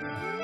Bye.